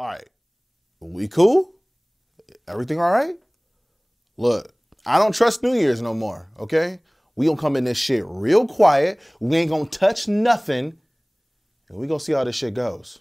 All right. We cool? Everything all right? Look, I don't trust New Year's no more, okay? We gonna come in this shit real quiet. We ain't gonna touch nothing. And we gonna see how this shit goes.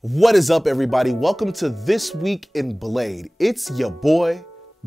What is up, everybody? Welcome to This Week in Blade. It's your boy,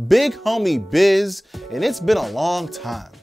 Big Homie Biz, and it's been a long time.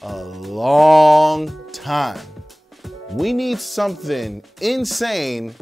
A long time. We need something insane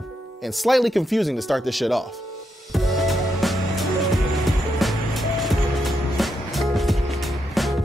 and slightly confusing to start this shit off.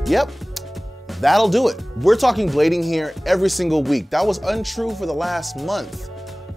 Yep, that'll do it. We're talking blading here every single week. That was untrue for the last month,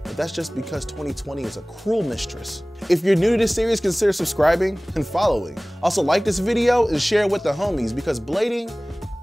but that's just because 2020 is a cruel mistress. If you're new to this series, consider subscribing and following. Also like this video and share it with the homies because blading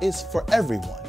is for everyone,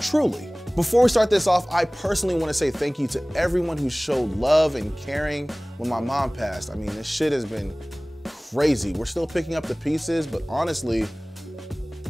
truly. Before we start this off, I personally want to say thank you to everyone who showed love and caring when my mom passed. I mean, this shit has been crazy. We're still picking up the pieces, but honestly,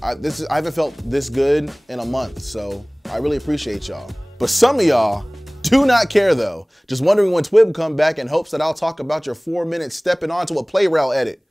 I, this is, I haven't felt this good in a month, so I really appreciate y'all. But some of y'all do not care though. Just wondering when Twib come back in hopes that I'll talk about your four minutes stepping onto a play rail edit.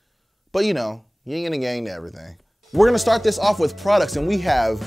But you know, yin and yang to everything. We're gonna start this off with products and we have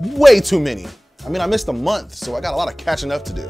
way too many. I mean, I missed a month, so I got a lot of catching up to do.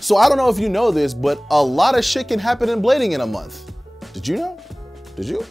So I don't know if you know this, but a lot of shit can happen in blading in a month. Did you know? Did you?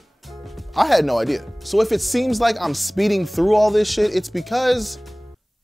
I had no idea. So if it seems like I'm speeding through all this shit, it's because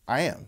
I am.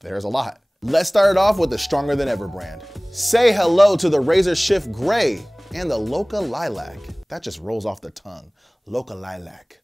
There's a lot. Let's start it off with the Stronger Than Ever brand. Say hello to the Razor Shift Gray and the Loca Lilac. That just rolls off the tongue. Loca Lilac.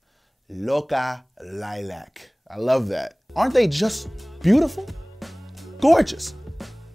Loca Lilac. I love that. Aren't they just beautiful? Gorgeous.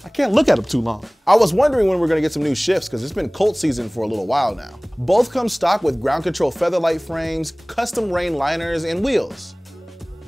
I can't look at them too long. I was wondering when we are gonna get some new shifts because it's been cult season for a little while now. Both come stock with ground control featherlight frames, custom rain liners, and wheels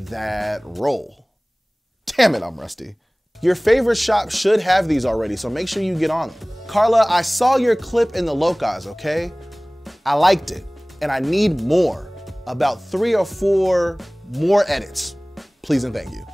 that roll. Damn it, I'm rusty. Your favorite shop should have these already, so make sure you get on them. Carla, I saw your clip in the Locas, okay? I liked it, and I need more. About three or four more edits. Please and thank you.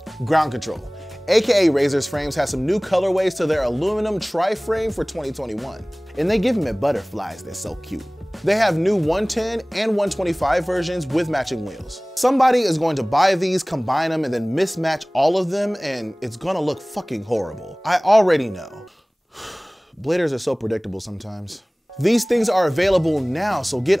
Ground control. AKA Razor's Frames has some new colorways to their aluminum tri-frame for 2021. And they give them at butterflies, they're so cute. They have new 110 and 125 versions with matching wheels. Somebody is going to buy these, combine them, and then mismatch all of them, and it's gonna look fucking horrible. I already know. Bladers are so predictable sometimes. These things are available now, so get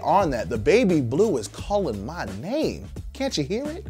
on that. The baby blue is calling my name. Can't you hear it?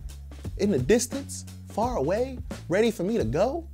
In the distance? far away, ready for me to go?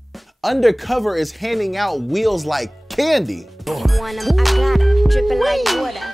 Undercover is handing out wheels like candy.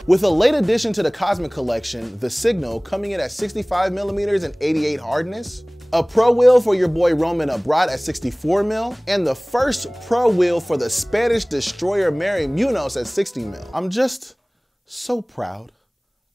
With a late addition to the Cosmic Collection, the Signal coming in at 65 millimeters and 88 hardness, a pro wheel for your boy Roman Abrate at 64 mil, and the first pro wheel for the Spanish destroyer Mery Munoz at 60 mil. I'm just so proud.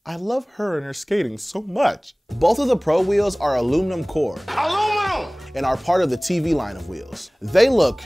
I love her and her skating so much. Both of the pro wheels are aluminum core. Aluminum! And are part of the TV line of wheels. They look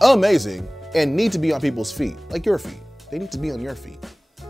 amazing and need to be on people's feet, like your feet. They need to be on your feet.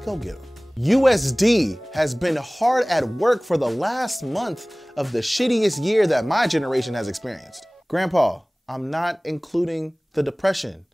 Go get them. USD has been hard at work for the last month of the shittiest year that my generation has experienced. Grandpa, I'm not including the depression.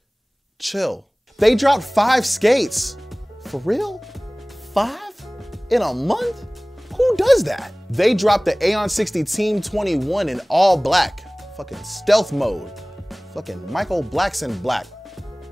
Chill. They dropped five skates. For real? Five? in a month? Who does that? They dropped the Aeon 60 Team 21 in all black. Fucking stealth mode. Fucking Michael Blackson black.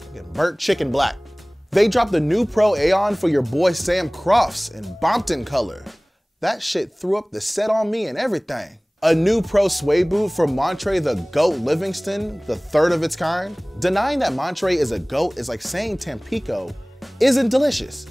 Fucking Burt Chicken black. They dropped the new Pro Aeon for your boy Sam Crofts in Bompton color. That shit threw up the set on me and everything. A new Pro Sway boot for Montre the GOAT Livingston, the third of its kind. Denying that Montre is a GOAT is like saying Tampico isn't delicious.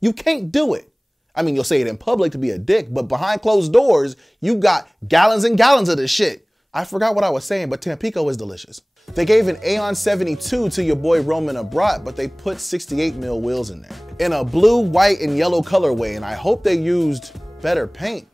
You can't do it. I mean, you'll say it in public to be a dick, but behind closed doors, you got gallons and gallons of this shit. I forgot what I was saying, but Tampico is delicious. They gave an Aeon 72 to your boy Roman Abrate, but they put 68 mil wheels in there. In a blue, white, and yellow colorway, and I hope they used better paint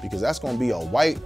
because that's gonna be a white,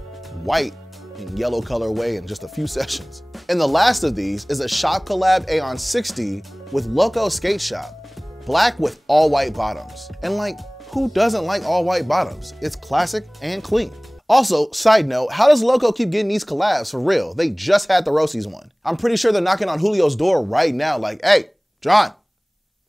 white, and yellow colorway in just a few sessions. And the last of these is a Shop Collab Aeon 60 with Loco Skate Shop, black with all white bottoms. And like, who doesn't like all white bottoms? It's classic and clean. Also, side note, how does Loco keep getting these collabs for real? They just had the Rosie's one. I'm pretty sure they're knocking on Julio's door right now like, hey, John,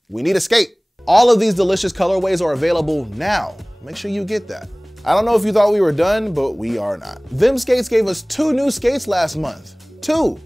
we need a skate. All of these delicious colorways are available now. Make sure you get that. I don't know if you thought we were done, but we are not. Them Skates gave us two new skates last month. Two.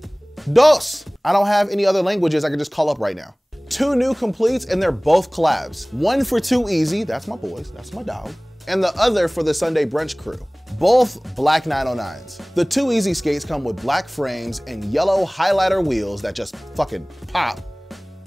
Dos. I don't have any other languages I can just call up right now. Two new completes and they're both collabs. One for Too Easy, that's my boys, that's my dog. And the other for the Sunday Brunch crew. Both black 909s. The Too Easy skates come with black frames and yellow highlighter wheels that just fucking pop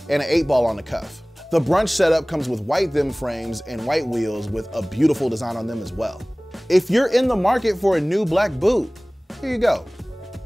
and an eight ball on the cuff. The brunch setup comes with white them frames and white wheels with a beautiful design on them as well. If you're in the market for a new black boot, here you go.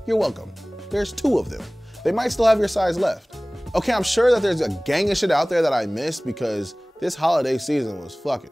You're welcome. There's two of them. They might still have your size left. Okay, I'm sure that there's a gang of shit out there that I missed because this holiday season was fucking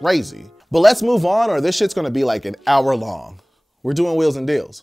crazy. But let's move on or this shit's gonna be like an hour long. We're doing wheels and deals.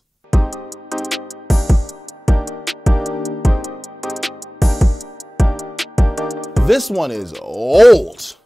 This one is old,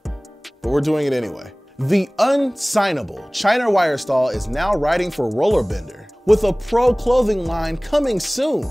but we're doing it anyway. The unsignable Chynna Weierstall is now writing for Rollerbender with a pro clothing line coming soon.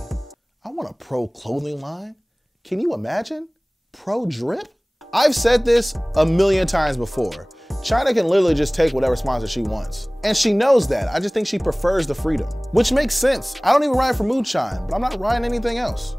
I want a pro clothing line. Can you imagine? Pro drip? I've said this a million times before. Chynna can literally just take whatever sponsor she wants. And she knows that. I just think she prefers the freedom, which makes sense. I don't even ride for Moonshine, but I'm not riding anything else.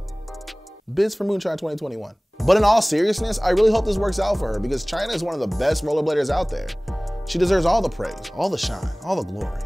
Biz for Moonshine 2021. But in all seriousness, I really hope this works out for her because Chynna is one of the best rollerbladers out there. She deserves all the praise, all the shine, all the glory.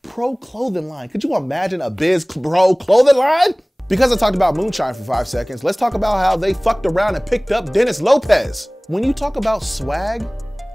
Pro clothing line. Could you imagine a Biz Pro clothing line? Because I talked about Moonshine for five seconds, let's talk about how they fucked around and picked up Dennis Lopez. When you talk about swag,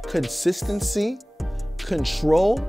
consistency, control,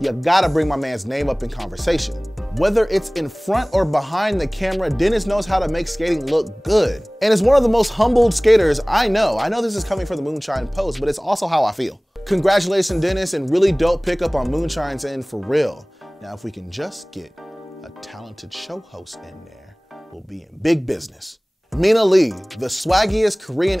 you gotta bring my man's name up in conversation. Whether it's in front or behind the camera, Dennis knows how to make skating look good. And is one of the most humbled skaters I know. I know this is coming from the Moonshine Post, but it's also how I feel. Congratulations, Dennis, and really dope pickup on Moonshine's end for real. Now, if we can just get a talented show host in there, we'll be in big business. Mina Lee, the swaggiest Korean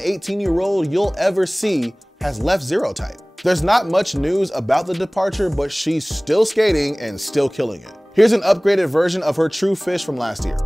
18-year-old you'll ever see, has left Zero Type. There's not much news about the departure, but she's still skating and still killing it. Here's an upgraded version of her True Fish from last year.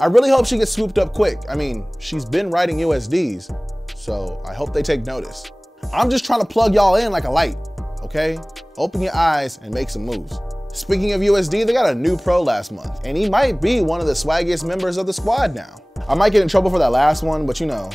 I really hope she gets swooped up quick. I mean, she's been writing USDs, so I hope they take notice. I'm just trying to plug y'all in like a light, okay? Open your eyes and make some moves. Speaking of USD, they got a new pro last month, and he might be one of the swaggiest members of the squad now. I might get in trouble for that last one, but you know,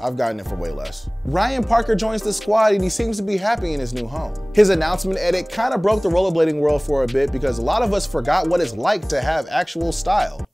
I've gotten it for way less. Ryan Parker joins the squad and he seems to be happy in his new home. His announcement edit kind of broke the rollerblading world for a bit because a lot of us forgot what it's like to have actual style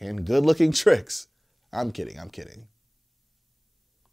and good looking tricks. I'm kidding, I'm kidding.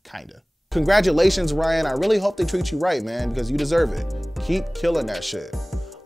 Kinda. Congratulations, Ryan. I really hope they treat you right, man, because you deserve it. Keep killing that shit.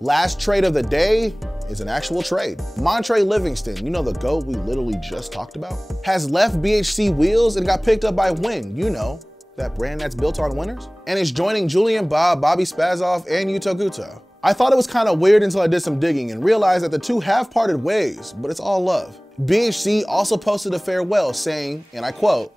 Last trade of the day, is an actual trade. Montre Livingston, you know the GOAT we literally just talked about, has left BHC Wheels and got picked up by Win, you know, that brand that's built on winners, and is joining Julian Bob, Bobby Spazov, and Yuto Goto. I thought it was kind of weird until I did some digging and realized that the two have parted ways, but it's all love. BHC also posted a farewell saying, and I quote,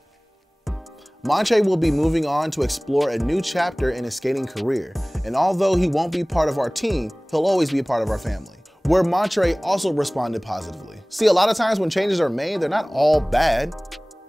Montre will be moving on to explore a new chapter in his skating career, and although he won't be part of our team, he'll always be a part of our family where Montre also responded positively. See, a lot of times when changes are made, they're not all bad.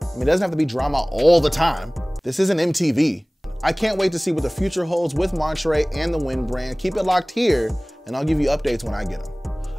I mean, it doesn't have to be drama all the time. This isn't MTV. I can't wait to see what the future holds with Montre and the Win brand. Keep it locked here, and I'll give you updates when I get them.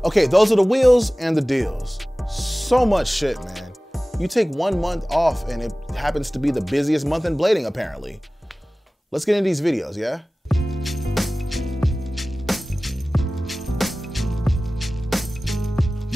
Okay, those are the wheels and the deals. So much shit, man. You take one month off and it happens to be the busiest month in blading, apparently. Let's get into these videos, yeah?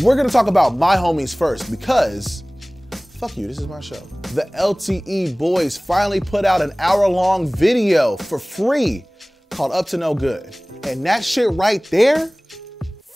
We're gonna talk about my homies first because fuck you, this is my show. The LTE boys finally put out an hour long video for free called Up to No Good. And that shit right there,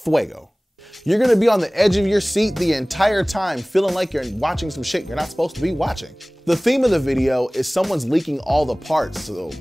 fuego. You're gonna be on the edge of your seat the entire time, feeling like you're watching some shit you're not supposed to be watching. The theme of the video is someone's leaking all the parts, so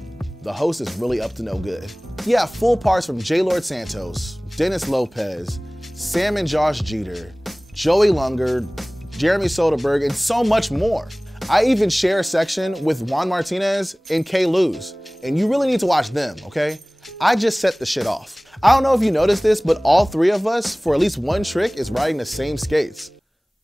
the host is really up to no good. Yeah, full parts from J. Lord Santos, Dennis Lopez, Sam and Josh Jeter, Joey Lunger, Jeremy Soderberg, and so much more. I even share a section with Juan Martinez and Kay Luz. and you really need to watch them, okay? I just set the shit off. I don't know if you noticed this, but all three of us, for at least one trick, is riding the same skates.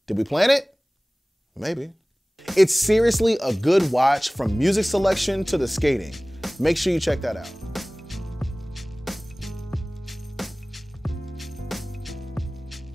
Did we plan it? Maybe. It's seriously a good watch from music selection to the skating. Make sure you check that out.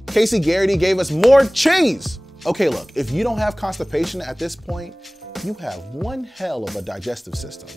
Casey Garrity gave us more cheese. Okay, look, if you don't have constipation at this point, you have one hell of a digestive system,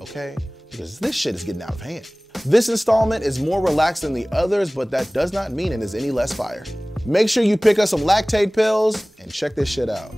okay? Because this shit is getting out of hand. This installment is more relaxed than the others, but that does not mean it is any less fire. Make sure you pick up some lactate pills and check this shit out.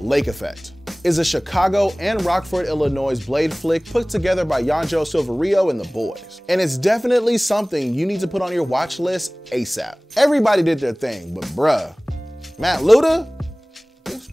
Lake Effect is a Chicago and Rockford, Illinois blade flick put together by Yanjo Silverio and the boys. And it's definitely something you need to put on your watch list ASAP. Everybody did their thing, but bruh, Matt Luda,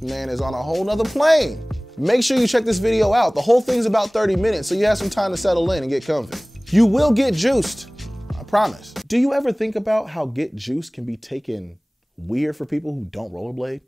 man is on a whole nother plane. Make sure you check this video out. The whole thing's about 30 minutes, so you have some time to settle in and get comfy. You will get juiced, I promise. Do you ever think about how get juiced can be taken weird for people who don't rollerblade?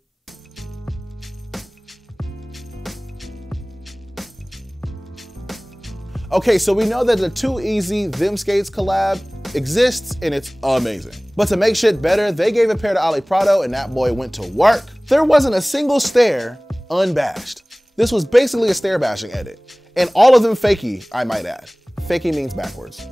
Okay, so we know that the Too Easy Them Skates collab exists and it's amazing. But to make shit better, they gave a pair to Ali Prado and that boy went to work. There wasn't a single stare unbashed. This was basically a stare bashing edit. And all of them fakey, I might add. Fakey means backwards.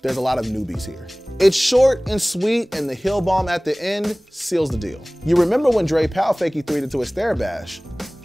There's a lot of newbies here. It's short and sweet and the heel bomb at the end seals the deal. You remember when Dre Powell fakey threed into a stare bash?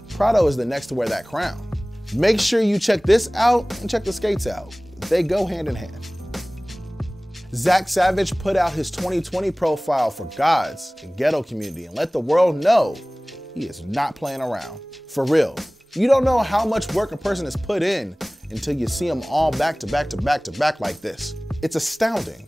Prado is the next to wear that crown. Make sure you check this out and check the skates out. They go hand in hand. Zach Savage put out his 2020 profile for gods and ghetto community and let the world know he is not playing around. For real. You don't know how much work a person has put in until you see them all back to back to back to back like this. It's astounding.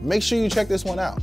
Make sure you check this one out.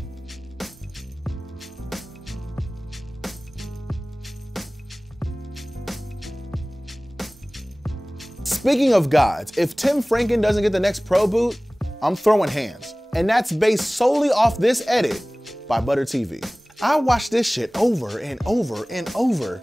Speaking of gods, if Tim Franken doesn't get the next Pro Boot, I'm throwing hands. And that's based solely off this edit by Butter TV. I watch this shit over and over and over,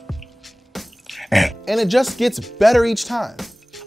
and it just gets better each time.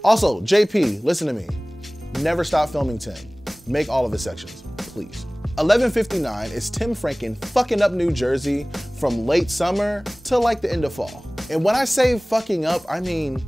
Also, JP, listen to me. Never stop filming Tim. Make all of his sections, please. 1159 is Tim Franken fucking up New Jersey from late summer to like the end of fall. And when I say fucking up, I mean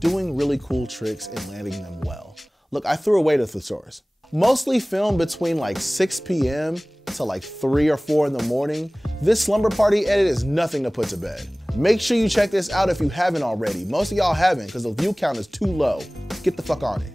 doing really cool tricks and landing them well. Look, I threw away the thesaurus. Mostly filmed between like 6 p.m. to like 3 or 4 in the morning, this slumber party edit is nothing to put to bed. Make sure you check this out if you haven't already. Most of y'all haven't because the view count is too low. Get the fuck on it.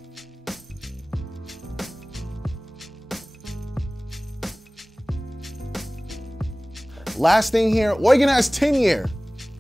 Last thing here, Eugen has 10 year.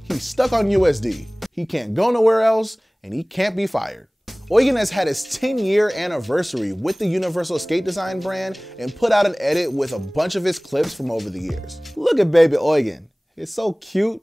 He's stuck on USD. He can't go nowhere else and he can't be fired. Eugen has had his 10 year anniversary with the Universal Skate Design brand and put out an edit with a bunch of his clips from over the years. Look at baby Eugen. It's so cute.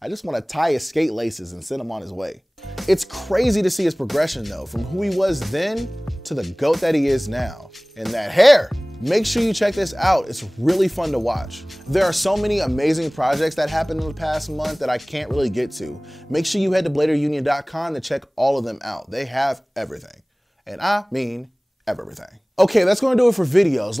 I just want to tie his skate laces and send him on his way. It's crazy to see his progression though, from who he was then to the GOAT that he is now. And that hair, Make sure you check this out. It's really fun to watch. There are so many amazing projects that happened in the past month that I can't really get to. Make sure you head to bladerunion.com to check all of them out. They have everything. And I mean everything. Okay, that's gonna do it for videos.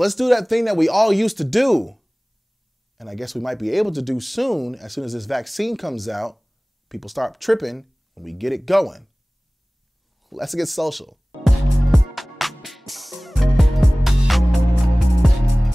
Let's do that thing that we all used to do. And I guess we might be able to do soon, as soon as this vaccine comes out, people start tripping and we get it going. Let's get social.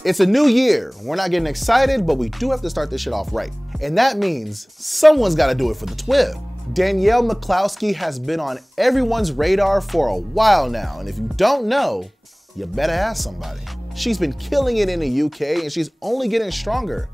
It's a new year. We're not getting excited, but we do have to start this shit off right. And that means someone's gotta do it for the TWIB. Danielle McCloskey has been on everyone's radar for a while now, and if you don't know, you better ask somebody. She's been killing it in the UK, and she's only getting stronger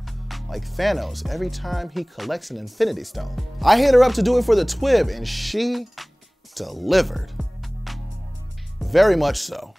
like Thanos every time he collects an Infinity Stone. I hit her up to do it for the TWIB, and she delivered. Very much so.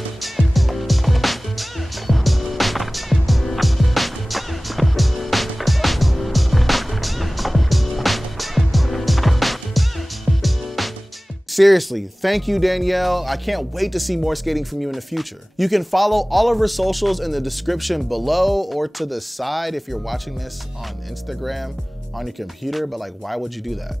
Seriously, thank you, Danielle. I can't wait to see more skating from you in the future. You can follow all of her socials in the description below or to the side if you're watching this on Instagram on your computer, but like, why would you do that?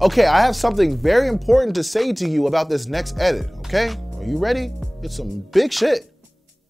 Okay, I have something very important to say to you about this next edit, okay? Are you ready? It's some big shit.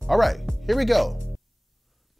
All right, here we go.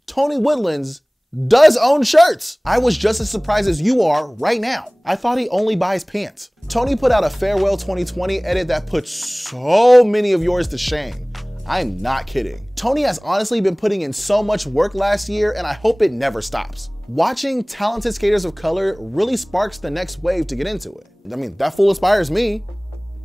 Tony Woodlands does own shirts. I was just as surprised as you are right now. I thought he only buys pants. Tony put out a farewell 2020 edit that put so many of yours to shame. I'm not kidding. Tony has honestly been putting in so much work last year and I hope it never stops. Watching talented skaters of color really sparks the next wave to get into it. I mean, that fool inspires me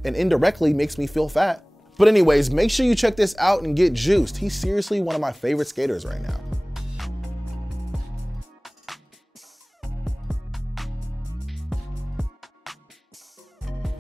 and indirectly makes me feel fat. But anyways, make sure you check this out and get juiced. He's seriously one of my favorite skaters right now.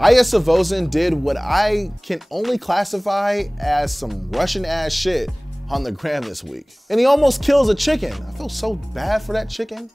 Aya Savozin did what I can only classify as some Russian ass shit on the gram this week. And he almost kills a chicken. I feel so bad for that chicken.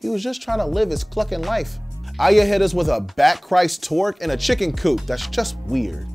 He was just trying to live his clucking life. Aya hit us with a back Christ torque and a chicken coop. That's just weird.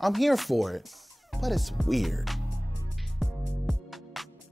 I'm here for it, but it's weird.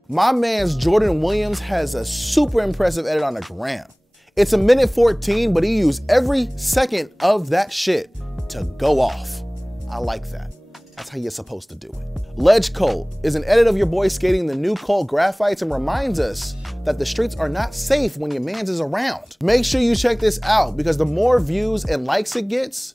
My man's Jordan Williams has a super impressive edit on the gram. It's a minute 14, but he used every second of that shit to go off. I like that. That's how you're supposed to do it. Ledge Colt is an edit of your boy skating the new Colt graphites and reminds us that the streets are not safe when your mans is around. Make sure you check this out because the more views and likes it gets,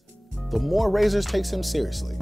the more Razors takes him seriously.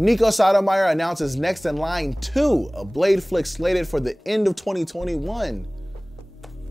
Nico Sotomayor announces Next in Line 2, a Blade flick slated for the end of 2021.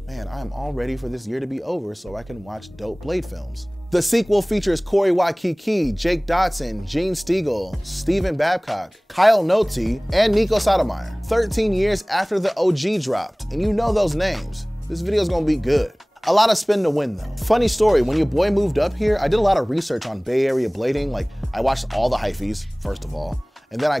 Man, I'm all ready for this year to be over so I can watch dope Blade films. The sequel features Corey Waikiki, Jake Dotson, Gene Stiegel, Stephen Babcock, Kyle Nolte, and Nico Sotomayor. 13 years after the OG dropped, and you know those names. This video is gonna be good. A lot of spin to win though. Funny story, when your boy moved up here, I did a lot of research on Bay Area blading. Like I watched all the hyphies, first of all. And then I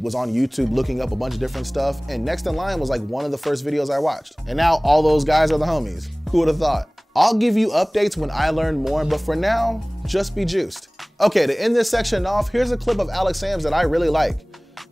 was on YouTube looking up a bunch of different stuff. And Next in Line was like one of the first videos I watched. And now all those guys are the homies. Who would have thought? I'll give you updates when I learn more, but for now, just be juiced. Okay, to end this section off, here's a clip of Alex Sams that I really like.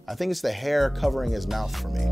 I think it's the hair covering his mouth for me.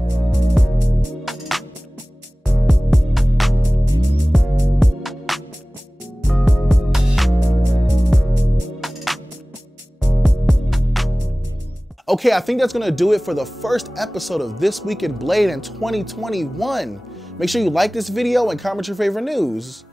Okay, I think that's gonna do it for the first episode of This Week in Blade in 2021. Make sure you like this video and comment your favorite news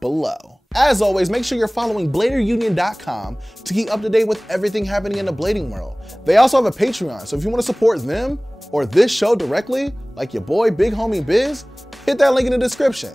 below. As always, make sure you're following BladerUnion.com to keep up to date with everything happening in the blading world. They also have a Patreon, so if you want to support them or this show directly, like your boy Big Homie Biz, hit that link in the description.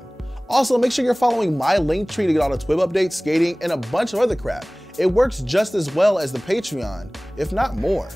Also, make sure you're following my link tree to get all the TWIB updates, skating, and a bunch of other crap. It works just as well as the Patreon, if not more,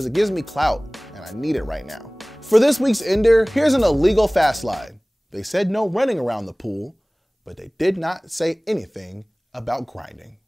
because it gives me clout, and I need it right now. For this week's Ender, here's an illegal fast slide. They said no running around the pool, but they did not say anything about grinding.